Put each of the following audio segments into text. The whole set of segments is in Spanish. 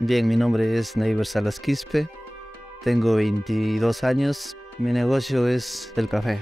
Bien, mi nombre es Neiber Salas Quispe, tengo 22 años, mi negocio es el café.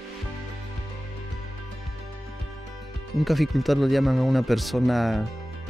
Un caficultor lo llaman a una persona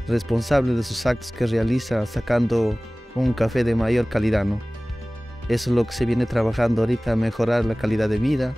responsable de sus actos que realiza sacando un café de mayor calidad, ¿no? Eso es lo que se viene trabajando ahorita, mejorar la calidad de vida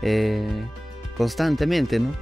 eh, constantemente, ¿no?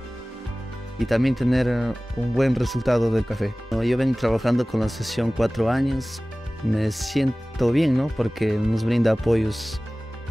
Y también tener un buen resultado del café. Yo vengo trabajando con la sesión cuatro años, me siento bien, ¿no? Porque nos brinda apoyos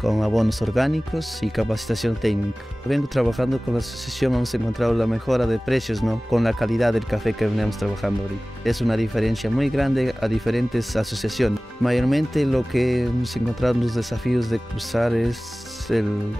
con abonos orgánicos y capacitación técnica. Vengo trabajando con la asociación, hemos encontrado la mejora de precios, ¿no? Con la calidad del café que venimos trabajando ahorita. Es una diferencia muy grande a diferentes asociaciones. Mayormente lo que hemos encontrado los desafíos de cruzar es el,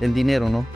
el dinero, ¿no?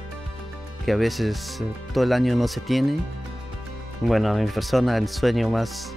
Que a veces eh, todo el año no se tiene. Bueno, a mi persona el sueño más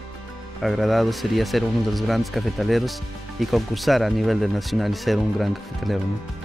agradado sería ser uno de los grandes cafetaleros y concursar a nivel de nacional y ser un gran cafetalero. ¿no?